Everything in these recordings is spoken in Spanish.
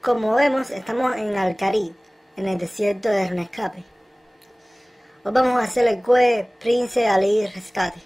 Como vemos, estamos en Alcarí, en el desierto de Renescape. Hoy vamos a hacer el quest Prince Ali Rescate.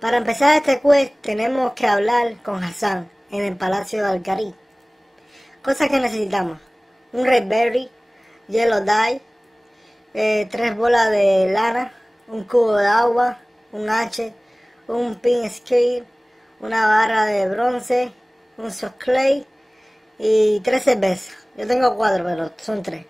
Para empezar este quest tenemos que hablar con Hassan en el Palacio de Alcarí. Cosas que necesitamos. Un Red Berry, Yellow Dye, eh, tres bolas de lana, un cubo de agua, un H, un pin scale, una barra de bronce, un soft clay y tres cervezas. Yo tengo cuatro, pero son tres.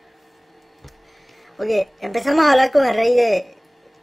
Ok, empezamos a hablar con el rey de,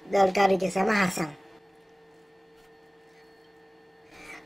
de Alcari que se llama Hassan.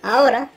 Ahora,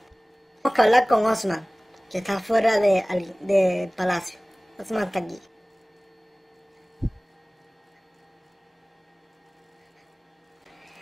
tenemos que hablar con Osman, que está fuera de, de palacio. Osman está aquí.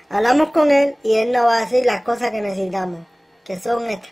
Hablamos con él y él nos va a decir las cosas que necesitamos, que son estas.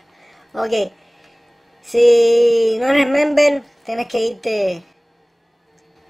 Ok, si no eres member, tienes que irte.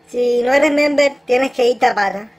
Si no eres member, tienes que irte a pata.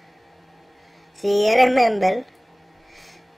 Si eres member,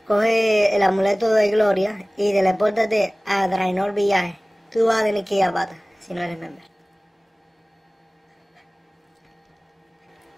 coge el amuleto de gloria y telepórtate a Draenor Villaje. Tú vas a tener que ir a pata si no eres member.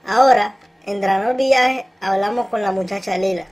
Ahora, en Draenor Villaje hablamos con la muchacha Lila.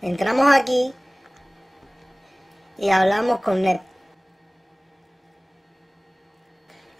Entramos aquí y hablamos con Ned.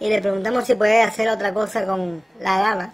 Y le preguntamos si puede hacer otra cosa con la dama.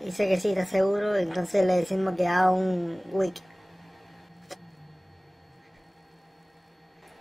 Dice que sí, está seguro. Entonces le decimos que haga un wiki.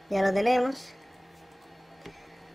Ya lo tenemos.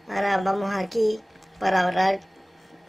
Ahora vamos aquí para hablar,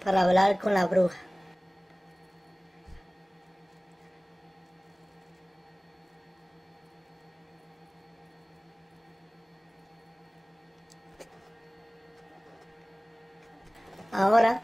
para hablar con la bruja. Ahora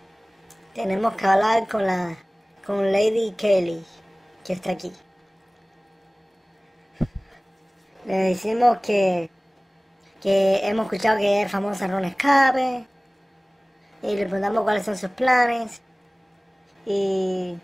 tenemos que hablar con la con Lady Kelly, que está aquí. Le decimos que, que hemos escuchado que es famosa Ron Escape. Y le preguntamos cuáles son sus planes. Y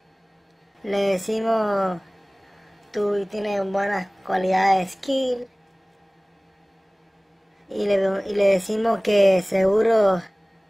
le decimos, tú tienes buenas cualidades de skill. Y le, y le decimos que seguro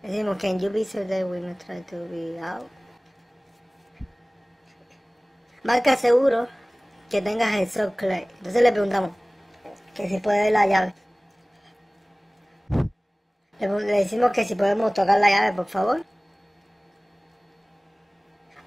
Decimos, can you be so that we not try to be out? Marca seguro que tengas el soft clay. Entonces le preguntamos que si puede la llave. Le, decimos que si podemos tocar la llave, por favor.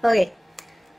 Ok.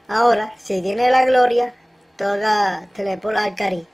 Ahora, si tiene la gloria, toca teleport al cari.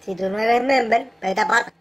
Si tú no eres member, vete a pata.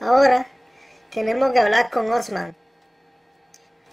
Ahora, tenemos que hablar con Osman,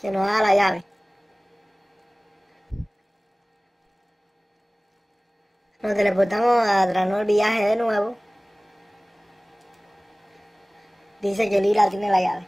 que nos da la llave. Nos teleportamos a Dranor Viaje de nuevo. Dice que Lila tiene la llave.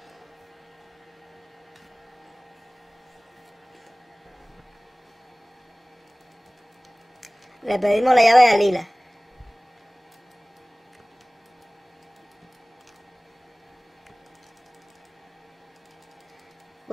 Le pedimos la llave a Lila.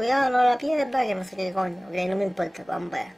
Cuidado, no la pierda, que no sé qué coño. Ok, no me importa, vamos a ver.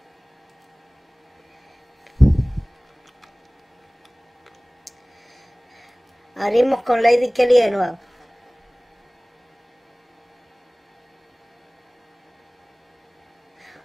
Abrimos con Lady Kelly de nuevo.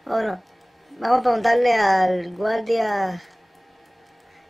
Bueno, vamos a preguntarle al guardia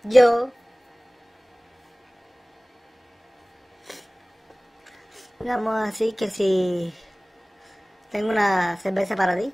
yo. Vamos así que si tengo una cerveza para ti.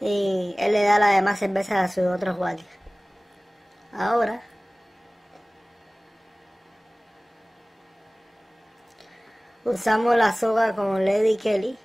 Y él le da la demás cerveza a sus otros guardias. Ahora usamos la soga con Lady Kelly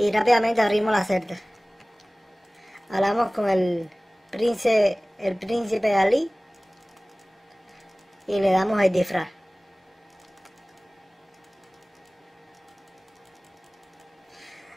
y rápidamente abrimos la cerca. Hablamos con el príncipe, el príncipe Ali y le damos el disfraz.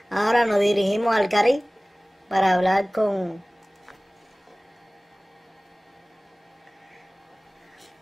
Ahora nos dirigimos al Cari para hablar con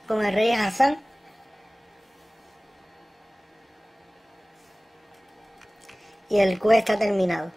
con el rey Hassan y el quest está terminado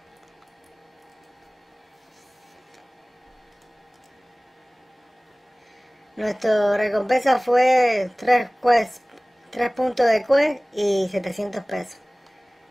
Nuestra recompensa fue 3 quest, 3 puntos de quest y 700 pesos.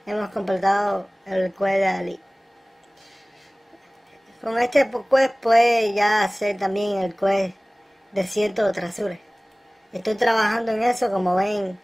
Hemos completado el quest de Ali. Con este quest puede ya hacer también el quest de cierto trasures. Estoy trabajando en eso, como ven,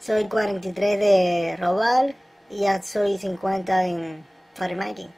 soy 43 de robar ya soy 50 en farming.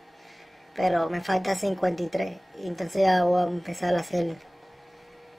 Pero me falta 53, y entonces ya voy a empezar a hacer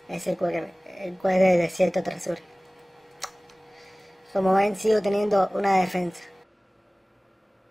ese el juez de desierto trasur. Como ven, sigo teniendo una defensa.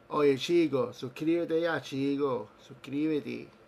Oye, chico, suscríbete ya, chico. Suscríbete.